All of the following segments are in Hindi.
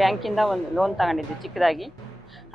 ಬ್ಯಾಂಕಿಂದ ಒಂದು ಲೋನ್ ತಗೊಂಡಿದ್ವಿ ಚಿಕ್ಕದಾಗಿ.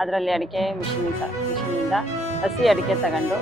ಅದರಲ್ಲಿ ಅಡಿಕೆ ಮಿಷಿನ್ ಮಿಷಿನಿಂದ ಹಸಿ ಅಡಿಕೆ ತಗೊಂಡು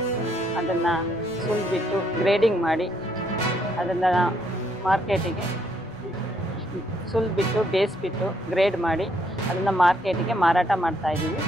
ಅದನ್ನು ಸುಲ್ಬಿಟ್ಟು ಗ್ರೇಡಿಂಗ್ ಮಾಡಿ ಅದನ್ನು ಮಾರ್ಕೆಟಿಗೆ ಬೇಸ್ ಬೇಯಿಸ್ಬಿಟ್ಟು ಗ್ರೇಡ್ ಮಾಡಿ ಅದನ್ನು ಮಾರ್ಕೆಟಿಗೆ ಮಾರಾಟ ಮಾಡ್ತಾಯಿದ್ದೀವಿ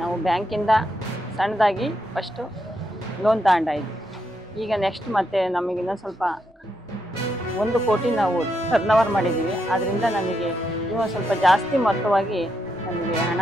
ನಾವು ಬ್ಯಾಂಕಿಂದ ಸಣ್ಣದಾಗಿ ಫಸ್ಟು ಲೋನ್ ತಗೊಂಡಾಯಿದ್ವಿ. ಈಗ ನೆಕ್ಸ್ಟ್ ಮತ್ತೆ ನಮಗೆ ಇನ್ನೊಂದು ಸ್ವಲ್ಪ ಒಂದು ಕೋಟಿ ನಾವು ಟರ್ನ್ ಓವರ್ ಮಾಡಿದ್ದೀವಿ. ಅದರಿಂದ ನಮಗೆ ಇನ್ನೂ ಸ್ವಲ್ಪ ಜಾಸ್ತಿ ಮೊತ್ತವಾಗಿ ನಮಗೆ ಹಣ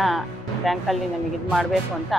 ಬ್ಯಾಂಕಲ್ಲಿ ನಮಗೆ ಇದು ಮಾಡಬೇಕು ಅಂತ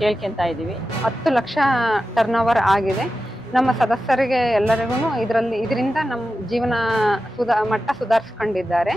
ಕೇಳ್ಕೊತಾ ಇದ್ದೀವಿ. ಹತ್ತು ಲಕ್ಷ ಟರ್ನ್ ಓವರ್ ಆಗಿದೆ. ನಮ್ಮ ಸದಸ್ಯರಿಗೆ ಎಲ್ಲರಿಗೂ ಇದರಲ್ಲಿ, ಇದರಿಂದ ನಮ್ಮ ಜೀವನ ಸುಧಾ, ಮಟ್ಟ ಸುಧಾರಿಸ್ಕೊಂಡಿದ್ದಾರೆ.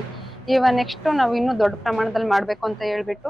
ಇವ ನೆಕ್ಸ್ಟ್ ನಾವು ಇನ್ನೂ ದೊಡ್ಡ ಪ್ರಮಾಣದಲ್ಲಿ ಮಾಡಬೇಕು ಅಂತ ಹೇಳ್ಬಿಟ್ಟು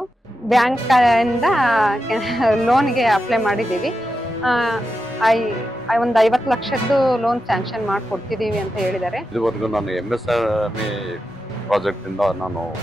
ಬ್ಯಾಂಕ್ ಇಂದ ಲೋನ್ಗೆ ಅಪ್ಲೈ ಮಾಡಿದ್ದೀವಿ. ಐ, ಐ- ಒಂದು ಐವತ್ತು ಲಕ್ಷದ್ದು ಲೋನ್ ಸ್ಯಾಂಕ್ಷನ್ ಮಾಡಿಕೊಡ್ತಿದ್ದೀವಿ ಅಂತ ಹೇಳಿದ್ದಾರೆ. ಇದುವರೆಗೂ ನಾನು ಎಂ ಎಸ್ ಎಂ ಇ ಪ್ರಾಜೆಕ್ಟಿಂದ ನಾನು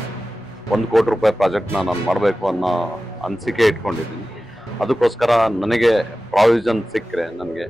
ಒಂದು ಕೋಟಿ ರೂಪಾಯಿ ಪ್ರಾಜೆಕ್ಟ್ನ ನಾನು ಮಾಡಬೇಕು ಅನ್ನೋ ಅನಿಸಿಕೆ ಇಟ್ಕೊಂಡಿದ್ದೀನಿ. ಅದಕ್ಕೋಸ್ಕರ ನನಗೆ ಪ್ರಾವಿಷನ್ ಸಿಕ್ಕರೆ, ನನಗೆ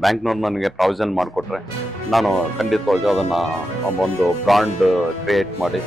ಬ್ಯಾಂಕ್ನವ್ರು ನನಗೆ ಪ್ರಾವಿಷನ್ ಮಾಡಿಕೊಟ್ರೆ, ನಾನು ಖಂಡಿತವಾಗಿ ಅದನ್ನು ಒಂದು ಬ್ರಾಂಡ್ ಕ್ರಿಯೇಟ್ ಮಾಡಿ,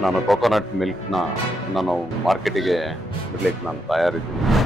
ನಾನು ಕೋಕೋನಟ್ ಮಿಲ್ಕ್ನ ನಾನು ಮಾರ್ಕೆಟಿಗೆ ಬಿಡ್ಲಿಕ್ಕೆ ನಾನು ತಯಾರಿದ್ದೀನಿ.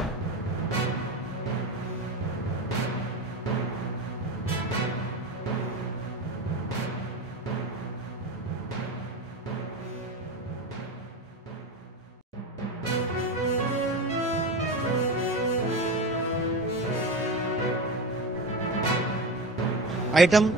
Item.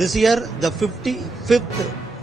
This year the 55th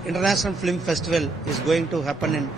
international film festival is going to happen in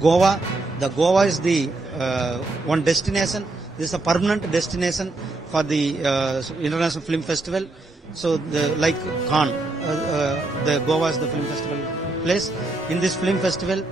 goa. The goa is the uh, one destination. This is a permanent destination for the uh, international film festival. So the like Cannes, uh, uh, the goa is the film festival place. In this film festival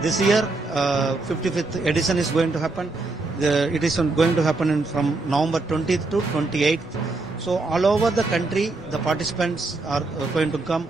this year uh, 55th edition is going to happen the, it is going to happen in, from november 20th to 28th so all over the country, the participants are uh, going to come.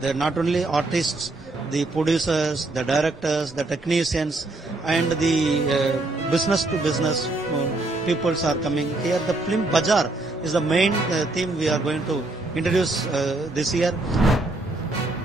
They're not only artists, the producers, the directors, the technicians, and the uh, business to business uh, peoples are coming here. The film bazaar is the main uh, theme we are going to introduce uh, this year.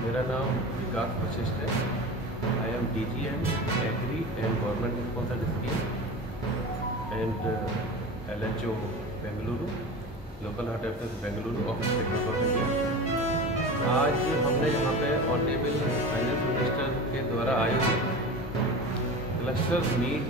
मेरा नाम विकास वशिष्ठ है M agri and government sponsored scheme and L H O Bengaluru local head office Bengaluru office technology India आज हमने यहाँ पे ऑनरेबल फाइनेंस मिनिस्टर के द्वारा आयोजित क्लस्टर मीट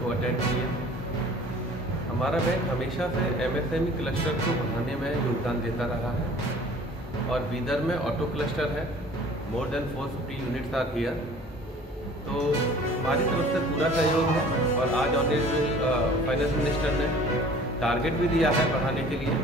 को अटेंड किया। हमारा बैंक हमेशा से एमएसएमई क्लस्टर को बढ़ाने में योगदान देता रहा है और बीदर में ऑटो क्लस्टर है। More than 450 units are here तो हमारी तरफ़ से पूरा सहयोग है और आज ऑनरेबल फाइनेंस मिनिस्टर ने टारगेट भी दिया है बढ़ाने के लिए।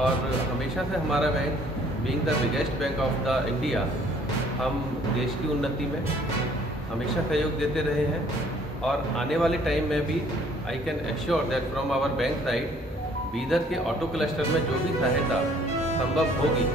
और हमेशा से हमारा bank being the biggest bank of the India हम देश की उन्नति में हमेशा सहयोग देते रहे हैं। और आने वाले टाइम में भी I can assure that from our bank side Bidar के ऑटो क्लस्टर में जो भी सहायता संभव होगी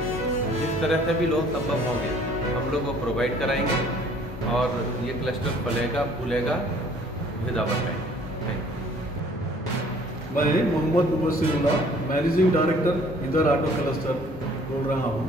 जिस तरह से भी लोग संभव होंगे, हम लोग वो प्रोवाइड कराएँगे और ये क्लस्टर फलेगा फूलेगा विद में मैं मोहम्मद मुबसरुल्ला मैनेजिंग डायरेक्टर इधर ऑटो क्लस्टर बोल रहा हूँ।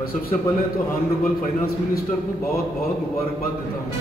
और सबसे पहले तो ऑनरेबल फाइनेंस मिनिस्टर को बहुत बहुत मुबारकबाद देता हूँ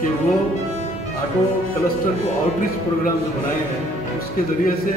कि वो ऑटो क्लस्टर को आउटरीच प्रोग्राम जो बनाए हैं, उसके ज़रिए से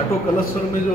ऑटो क्लस्टर में जो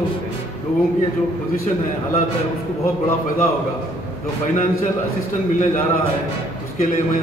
लोगों की जो पोजीशन है, हालात है, उसको बहुत बड़ा फ़ायदा होगा। जो फाइनेंशियल असिस्टेंट मिलने जा रहा है, उसके लिए मैं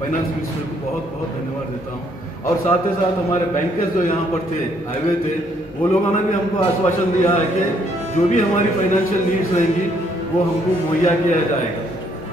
फाइनेंस मिनिस्टर को बहुत बहुत धन्यवाद देता हूँ। और साथ ही साथ हमारे बैंकर्स जो यहाँ पर थे हाईवे थे, वो लोगों ने भी हमको आश्वासन दिया है कि जो भी हमारी फाइनेंशियल नीड्स रहेंगी, वो हमको मुहैया किया जाएगा।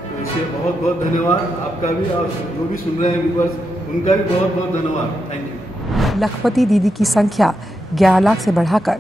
तो इसलिए बहुत बहुत धन्यवाद। आपका भी और जो भी सुन रहे हैं व्यूवर्स उनका भी बहुत बहुत धन्यवाद। थैंक यू लखपति दीदी की संख्या 11 लाख से बढ़ाकर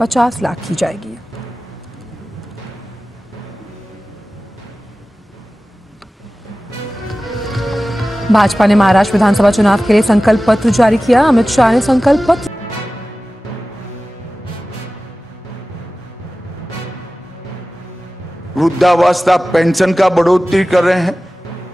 50 लाख की जाएगी। भाजपा ने महाराष्ट्र विधानसभा चुनाव के लिए संकल्प पत्र जारी किया। अमित शाह ने संकल्प पत्र वृद्धावस्था पेंशन का बढ़ोतरी कर रहे हैं।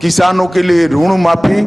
किसानों के लिए ऋण माफ़ी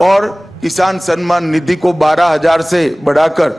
और किसान सम्मान निधि को 12,000 से बढ़ाकर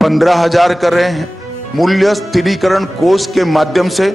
15,000 कर रहे हैं। मूल्य स्थिरीकरण कोष के माध्यम से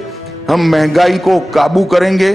हम महँगाई को काबू करेंगे।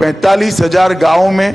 पैंतालीस हज़ार गाँव में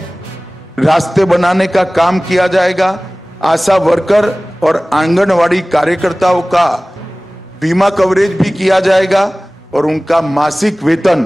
रास्ते बनाने का काम किया जाएगा। आशा वर्कर और आंगनवाड़ी कार्यकर्ताओं का बीमा कवरेज भी किया जाएगा और उनका मासिक वेतन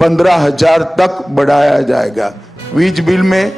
पंद्रह हज़ार तक बढ़ाया जाएगा। बीज बिल में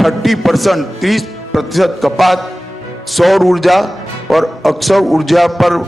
30 परसेंट, तीस प्रतिशत कपात सौर ऊर्जा और अक्षर ऊर्जा पर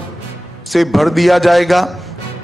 से भर दिया जाएगा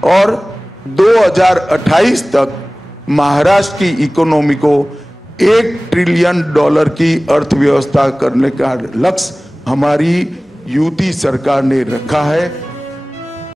और 2028 तक महाराष्ट्र की इकोनॉमी को एक ट्रिलियन डॉलर की अर्थव्यवस्था करने का लक्ष्य हमारी यूटी सरकार ने रखा है।